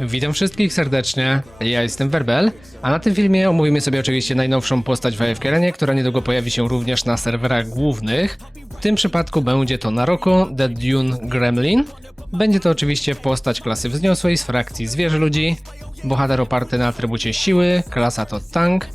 Witam wszystkich serdecznie, ja jestem Werbel, a na tym filmie omówimy sobie oczywiście najnowszą postać w AFK Arenie, która niedługo pojawi się również na serwerach głównych. W tym przypadku będzie to Naroko The Dune Gremlin. Będzie to oczywiście postać klasy wzniosłej z frakcji zwierzę ludzi, bohater oparty na atrybucie siły, klasa to tank,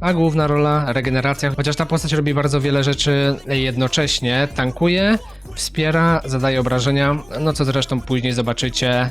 a główna rola regeneracja, chociaż ta postać robi bardzo wiele rzeczy jednocześnie, tankuje, wspiera, zadaje obrażenia, no co zresztą później zobaczycie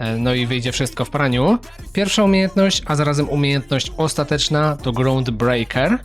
E, No i wyjdzie wszystko w praniu. Pierwsza umiejętność, a zarazem umiejętność ostateczna to Groundbreaker.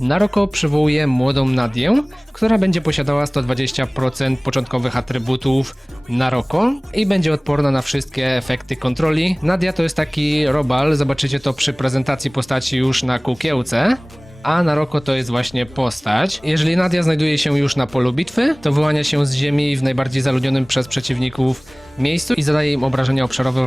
Naroko przywołuje młodą Nadię, która będzie posiadała 120% początkowych atrybutów Naroko i będzie odporna na wszystkie efekty kontroli. Nadia to jest taki robal, zobaczycie to przy prezentacji postaci już na kukiełce. A Naroko to jest właśnie postać. Jeżeli Nadia znajduje się już na polu bitwy, to wyłania się z ziemi w najbardziej zaludnionym przez przeciwników miejscu i zadaje im obrażenia obszarowe o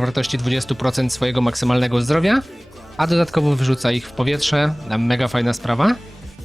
wartości 20% swojego maksymalnego zdrowia, a dodatkowo wyrzuca ich w powietrze. Mega fajna sprawa.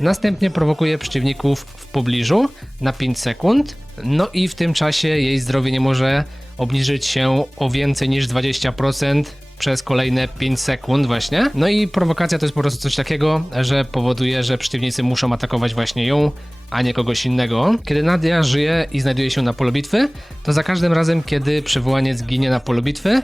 Następnie prowokuje przeciwników w pobliżu na 5 sekund, no i w tym czasie jej zdrowie nie może obniżyć się o więcej niż 20% przez kolejne 5 sekund właśnie. No i prowokacja to jest po prostu coś takiego, że powoduje, że przeciwnicy muszą atakować właśnie ją, a nie kogoś innego. Kiedy Nadia żyje i znajduje się na polu bitwy, to za każdym razem, kiedy przywołaniec ginie na polu bitwy,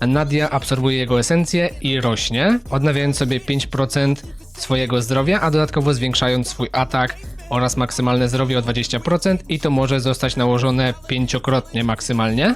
Nadia absorbuje jego esencję i rośnie, odnawiając sobie 5% swojego zdrowia, a dodatkowo zwiększając swój atak oraz maksymalne zdrowie o 20% i to może zostać nałożone pięciokrotnie maksymalnie.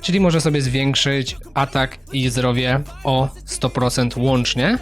Czyli może sobie zwiększyć atak i zdrowie o 100% łącznie.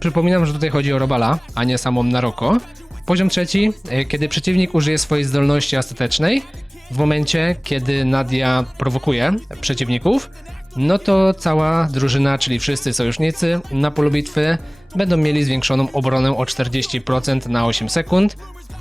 Przypominam, że tutaj chodzi o Robala, a nie samą Naroko. Poziom trzeci, e, kiedy przeciwnik użyje swojej zdolności ostatecznej, w momencie, kiedy Nadia prowokuje przeciwników, no to cała drużyna, czyli wszyscy sojusznicy na polu bitwy będą mieli zwiększoną obronę o 40% na 8 sekund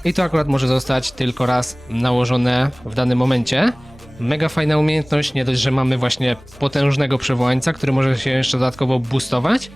i to akurat może zostać tylko raz nałożone w danym momencie. Mega fajna umiejętność, nie dość, że mamy właśnie potężnego przywołańca, który może się jeszcze dodatkowo boostować,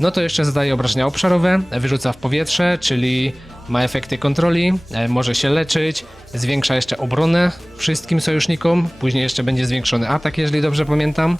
no to jeszcze zadaje obrażenia obszarowe, wyrzuca w powietrze, czyli ma efekty kontroli, e, może się leczyć, zwiększa jeszcze obronę wszystkim sojusznikom, później jeszcze będzie zwiększony atak, jeżeli dobrze pamiętam.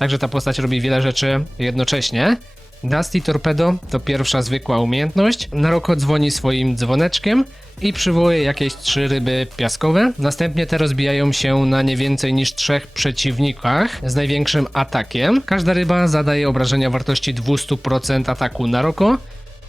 Także ta postać robi wiele rzeczy jednocześnie. Dusty Torpedo to pierwsza zwykła umiejętność. Naroko dzwoni swoim dzwoneczkiem i przywołuje jakieś trzy ryby piaskowe. Następnie te rozbijają się na nie więcej niż trzech przeciwnikach z największym atakiem. Każda ryba zadaje obrażenia wartości 200% ataku Naroko.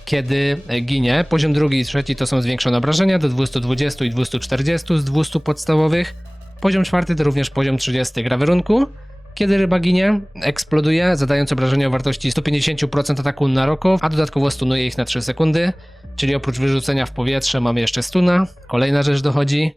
Kiedy ginie, poziom drugi i trzeci to są zwiększone obrażenia do 220 i 240 z 200 podstawowych. Poziom czwarty to również poziom 30 gra warunku. Kiedy ryba ginie, eksploduje, zadając obrażenia o wartości 150% ataku na roko, a dodatkowo stunuje ich na 3 sekundy. Czyli oprócz wyrzucenia w powietrze mamy jeszcze stuna. Kolejna rzecz dochodzi.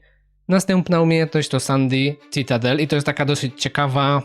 Następna umiejętność to Sandy Citadel i to jest taka dosyć ciekawa,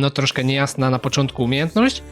no troszkę niejasna na początku umiejętność,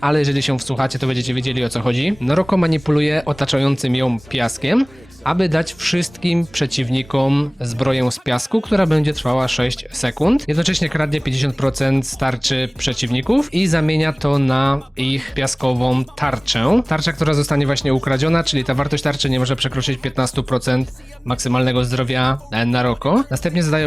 ale jeżeli się wsłuchacie, to będziecie wiedzieli o co chodzi. Noroko manipuluje otaczającym ją piaskiem, aby dać wszystkim przeciwnikom zbroję z piasku, która będzie trwała 6 sekund. Jednocześnie kradnie 50% starczy przeciwników i zamienia to na ich piaskową tarczę. Tarcza, która zostanie właśnie ukradziona, czyli ta wartość tarczy nie może przekroczyć 15% maksymalnego zdrowia na roko. Następnie zadaje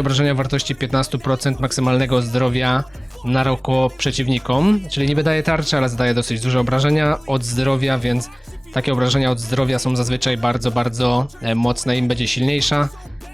obrażenia wartości 15% maksymalnego zdrowia na roko przeciwnikom, czyli niby daje tarczę, ale zadaje dosyć duże obrażenia od zdrowia, więc takie obrażenia od zdrowia są zazwyczaj bardzo, bardzo e, mocne, im będzie silniejsza,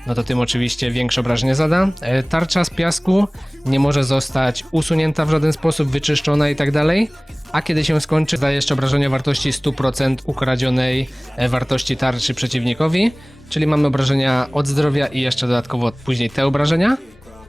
no to tym oczywiście większe obrażenie zada. E, Tarcza z piasku nie może zostać usunięta w żaden sposób, wyczyszczona i tak dalej, a kiedy się skończy, daje jeszcze obrażenia o wartości 100% ukradzionej e, wartości tarczy przeciwnikowi, czyli mamy obrażenia od zdrowia i jeszcze dodatkowo później te obrażenia.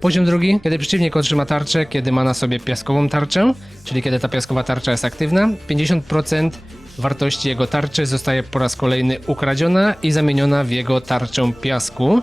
Poziom drugi, kiedy przeciwnik otrzyma tarczę, kiedy ma na sobie piaskową tarczę, czyli kiedy ta piaskowa tarcza jest aktywna, 50% wartości jego tarczy zostaje po raz kolejny ukradziona i zamieniona w jego tarczę piasku.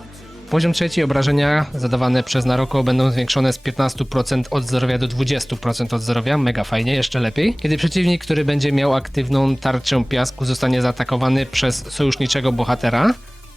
Poziom trzeci, obrażenia zadawane przez Naroko będą zwiększone z 15% od zdrowia do 20% od zdrowia, mega fajnie, jeszcze lepiej. Kiedy przeciwnik, który będzie miał aktywną tarczę piasku, zostanie zaatakowany przez sojuszniczego bohatera,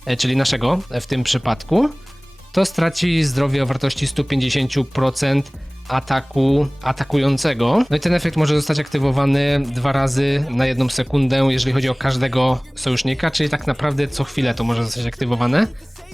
e, czyli naszego w tym przypadku, to straci zdrowie o wartości 150% ataku atakującego. No i ten efekt może zostać aktywowany dwa razy na jedną sekundę, jeżeli chodzi o każdego sojusznika, czyli tak naprawdę co chwilę to może zostać aktywowane.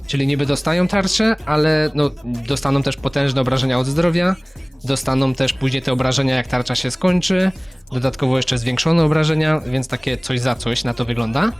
Czyli niby dostają tarcze, ale no, dostaną też potężne obrażenia od zdrowia, dostaną też później te obrażenia jak tarcza się skończy, dodatkowo jeszcze zwiększone obrażenia, więc takie coś za coś na to wygląda.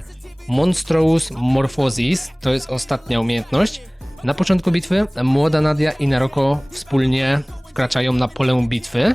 Monstrous Morphosis to jest ostatnia umiejętność. Na początku bitwy młoda Nadia i Naroko wspólnie wkraczają na pole bitwy.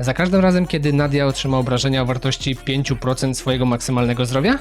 Za każdym razem, kiedy Nadia otrzyma obrażenia o wartości 5% swojego maksymalnego zdrowia,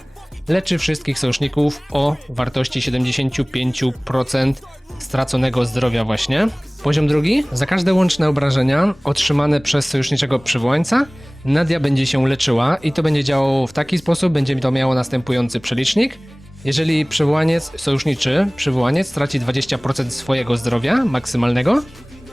leczy wszystkich sojuszników o wartości 75% straconego zdrowia właśnie. Poziom drugi. Za każde łączne obrażenia otrzymane przez sojuszniczego przywołańca, Nadia będzie się leczyła i to będzie działało w taki sposób, będzie to miało następujący przelicznik. Jeżeli przywołaniec sojuszniczy, przywołaniec straci 20% swojego zdrowia maksymalnego,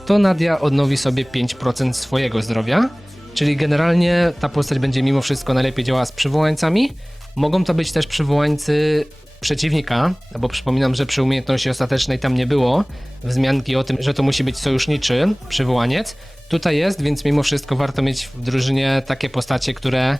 to Nadia odnowi sobie 5% swojego zdrowia. Czyli generalnie ta postać będzie mimo wszystko najlepiej działała z przywołańcami. Mogą to być też przywołańcy przeciwnika, bo przypominam, że przy umiejętności ostatecznej tam nie było wzmianki o tym, że to musi być sojuszniczy przywołaniec. Tutaj jest, więc mimo wszystko warto mieć w drużynie takie postacie, które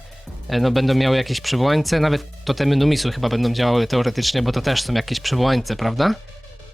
e, no, będą miały jakieś przywołańce. Nawet totemy Numisu chyba będą działały teoretycznie, bo to też są jakieś przywołańce, prawda?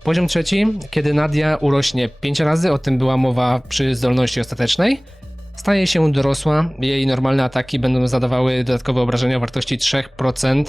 Poziom trzeci, kiedy Nadia urośnie 5 razy, o tym była mowa przy zdolności ostatecznej. Staje się dorosła, jej normalne ataki będą zadawały dodatkowe obrażenia o wartości 3%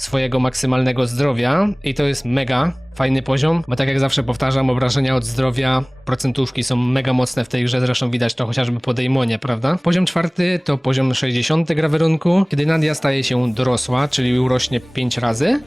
swojego maksymalnego zdrowia i to jest mega fajny poziom, bo tak jak zawsze powtarzam, obrażenia od zdrowia, procentówki są mega mocne w tej grze, zresztą widać to chociażby po Daemonie, prawda? Poziom czwarty to poziom 60 gra warunku, kiedy Nadia staje się dorosła, czyli urośnie 5 razy,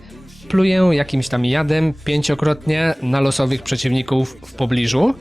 pluje jakimś tam jadem pięciokrotnie na losowych przeciwników w pobliżu.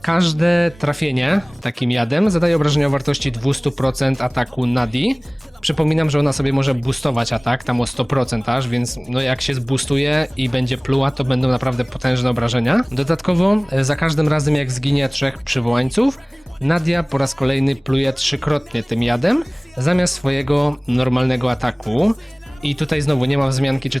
Każde trafienie takim jadem zadaje obrażenia o wartości 200% ataku Nadi. Przypominam, że ona sobie może boostować atak tam o 100% aż, więc no jak się zboostuje i będzie pluła, to będą naprawdę potężne obrażenia. Dodatkowo e, za każdym razem jak zginie trzech przywołańców, Nadia po raz kolejny pluje trzykrotnie tym jadem zamiast swojego normalnego ataku. I tutaj znowu nie ma wzmianki, czy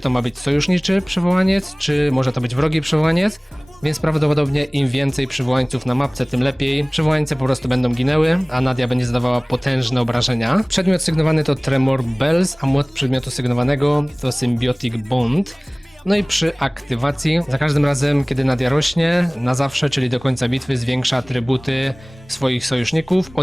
to ma być sojuszniczy przywołaniec, czy może to być wrogi przywołaniec, więc prawdopodobnie im więcej przywołańców na mapce, tym lepiej. Przywołańce po prostu będą ginęły, a Nadia będzie zadawała potężne obrażenia. Przedmiot sygnowany to Tremor Bells, a młot przedmiotu sygnowanego to Symbiotic Bond. No i przy aktywacji, za każdym razem, kiedy Nadia rośnie, na zawsze, czyli do końca bitwy, zwiększa atrybuty swoich sojuszników o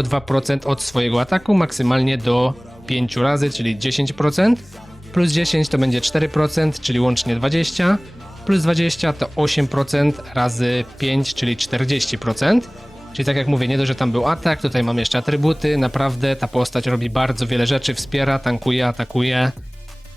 2% od swojego ataku, maksymalnie do 5 razy, czyli 10%. Plus 10 to będzie 4%, czyli łącznie 20. Plus 20 to 8% razy 5, czyli 40%. Czyli tak jak mówię, nie dość, że tam był atak, tutaj mam jeszcze atrybuty. Naprawdę ta postać robi bardzo wiele rzeczy, wspiera, tankuje, atakuje.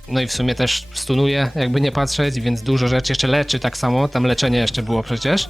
No i w sumie też stunuje, jakby nie patrzeć, więc dużo rzeczy. Jeszcze leczy tak samo, tam leczenie jeszcze było przecież.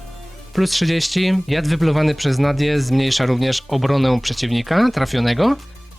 Plus 30. Jad wypluwany przez Nadię zmniejsza również obronę przeciwnika trafionego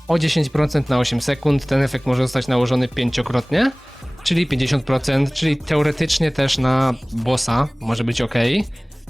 o 10% na 8 sekund. Ten efekt może zostać nałożony pięciokrotnie, czyli 50%, czyli teoretycznie też na bossa może być ok.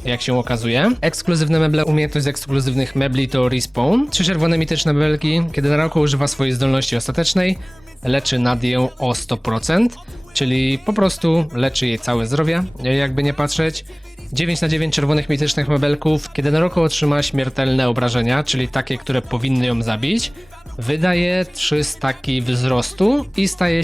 Jak się okazuje. Ekskluzywne meble, umiejętność z ekskluzywnych mebli to Respawn. Trzy czerwone mityczne belki, kiedy Naroko używa swojej zdolności ostatecznej, leczy Nadię o 100%, czyli po prostu leczy jej całe zdrowie, jakby nie patrzeć. 9 na 9 czerwonych mitycznych mebelków, kiedy Naroko otrzyma śmiertelne obrażenia, czyli takie, które powinny ją zabić, wydaje 3 staki wzrostu i staje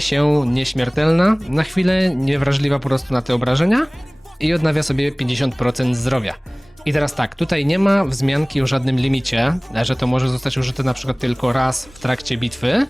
się nieśmiertelna, na chwilę niewrażliwa po prostu na te obrażenia i odnawia sobie 50% zdrowia. I teraz tak, tutaj nie ma wzmianki o żadnym limicie, że to może zostać użyte na przykład tylko raz w trakcie bitwy.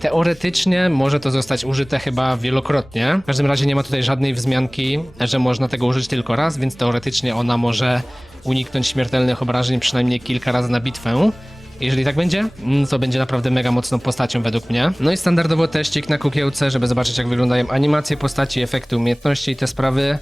Teoretycznie może to zostać użyte chyba wielokrotnie. W każdym razie nie ma tutaj żadnej wzmianki, że można tego użyć tylko raz, więc teoretycznie ona może uniknąć śmiertelnych obrażeń przynajmniej kilka razy na bitwę. Jeżeli tak będzie, mm, to będzie naprawdę mega mocną postacią według mnie. No i standardowo teścik na kukiełce, żeby zobaczyć jak wyglądają animacje postaci, efekty umiejętności i te sprawy.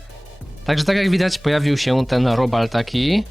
Także tak jak widać pojawił się ten robal taki.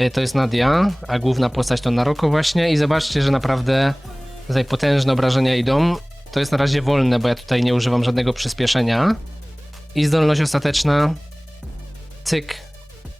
Y, To jest Nadia, a główna postać to Naroko właśnie i zobaczcie, że naprawdę tutaj potężne obrażenia idą. To jest na razie wolne, bo ja tutaj nie używam żadnego przyspieszenia. I zdolność ostateczna. Cyk.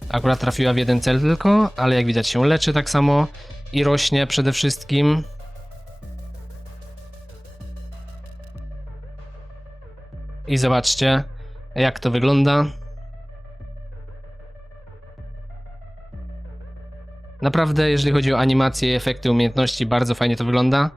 Akurat trafiła w jeden cel tylko, ale jak widać się leczy tak samo i rośnie przede wszystkim. I zobaczcie, jak to wygląda. Naprawdę, jeżeli chodzi o animacje efekty umiejętności, bardzo fajnie to wygląda.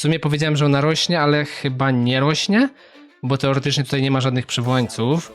W sumie powiedziałem, że ona rośnie, ale chyba nie rośnie, bo teoretycznie tutaj nie ma żadnych przywołańców.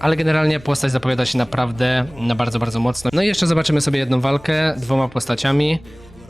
ale generalnie postać zapowiada się naprawdę na bardzo, bardzo mocno. No i jeszcze zobaczymy sobie jedną walkę dwoma postaciami.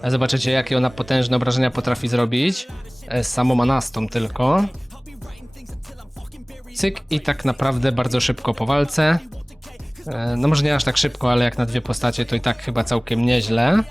Zobaczycie, jakie ona potężne obrażenia potrafi zrobić. E, Z samą Anastą tylko. Cyk i tak naprawdę bardzo szybko po walce. E, No może nie aż tak szybko, ale jak na dwie postacie to i tak chyba całkiem nieźle.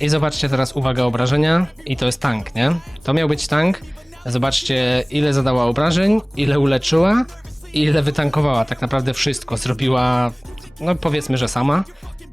I zobaczcie teraz, uwaga, obrażenia. I to jest tank, nie? To miał być tank. Zobaczcie, ile zadała obrażeń, ile uleczyła, ile wytankowała. Tak naprawdę wszystko zrobiła, no powiedzmy, że sama.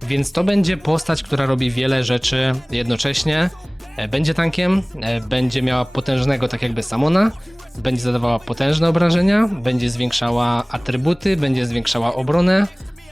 Więc to będzie postać, która robi wiele rzeczy jednocześnie. E, Będzie tankiem, e, będzie miała potężnego, tak jakby Samona, będzie zadawała potężne obrażenia, będzie zwiększała atrybuty, będzie zwiększała obronę,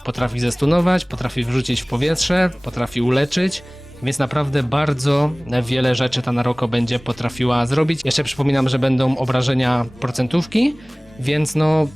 potrafi zestunować, potrafi wrzucić w powietrze, potrafi uleczyć, więc naprawdę bardzo wiele rzeczy ta Naroko będzie potrafiła zrobić. Jeszcze przypominam, że będą obrażenia procentówki, więc no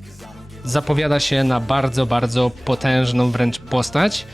zapowiada się na bardzo, bardzo potężną wręcz postać.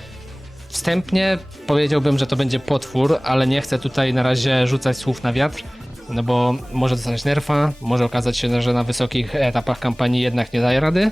Wstępnie powiedziałbym, że to będzie potwór, ale nie chcę tutaj na razie rzucać słów na wiatr, no bo może dostać nerfa, może okazać się, że na wysokich etapach kampanii jednak nie daje rady,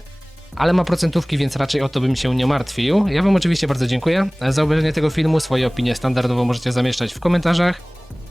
ale ma procentówki, więc raczej o to bym się nie martwił. Ja Wam oczywiście bardzo dziękuję za obejrzenie tego filmu. Swoje opinie standardowo możecie zamieszczać w komentarzach.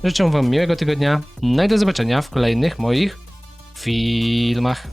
Życzę Wam miłego tygodnia. No i do zobaczenia w kolejnych moich filmach.